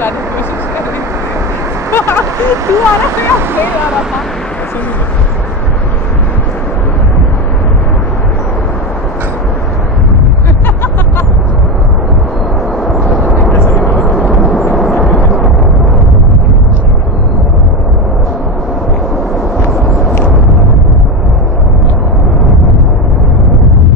लगाने की कोशिश कर रही थी तू आ रहा